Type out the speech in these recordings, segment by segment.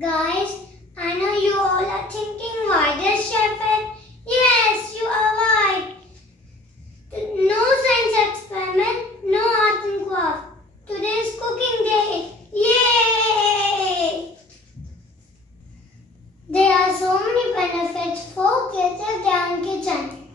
Guys, I know you all are thinking why this chef? Yes, you are right. No science experiment, no art and craft. Today is cooking day. Yay! There are so many benefits for kids if they in kitchen.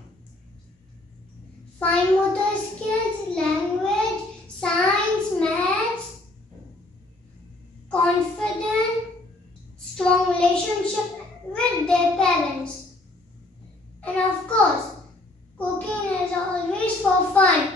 Fine motor skills relationship with their parents. And of course, cooking is always for fun.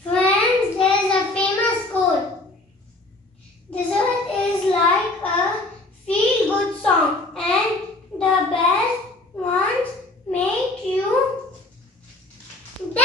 Friends, there's a famous quote. Dessert is like a feel good song, and the best ones make you dance.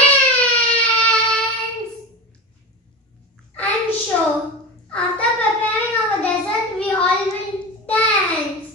I'm sure after preparing our dessert, we all will dance.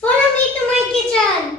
Follow me to my kitchen.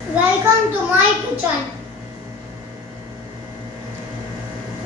Welcome to my kitchen.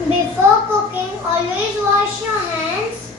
Before cooking, always wash your hands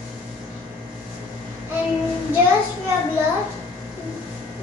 and just wear gloves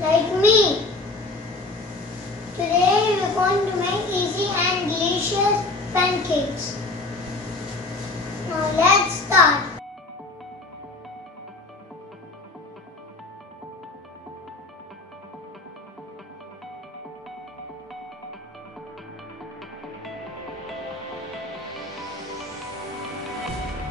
like me. Today we're going to make easy and delicious pancakes. Now let's start.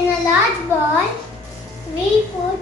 In a large bowl, we put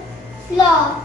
flour.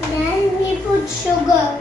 Then we put sugar.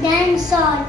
Then salt.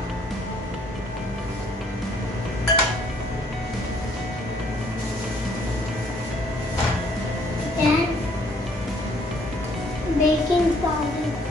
Then baking powder.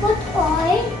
Put oil.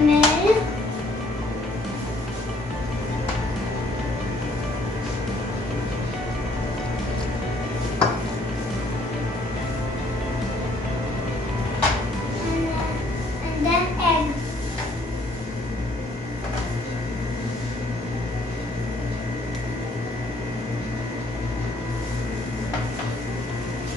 Milk.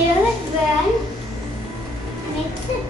It well. Mix it.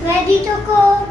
Ready to cook?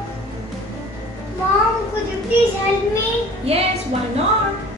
Mom, could you please help me? Yes, why not?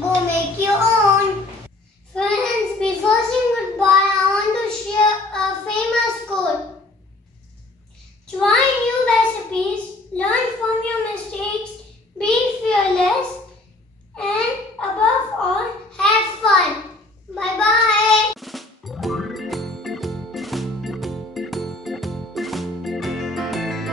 Go make your own.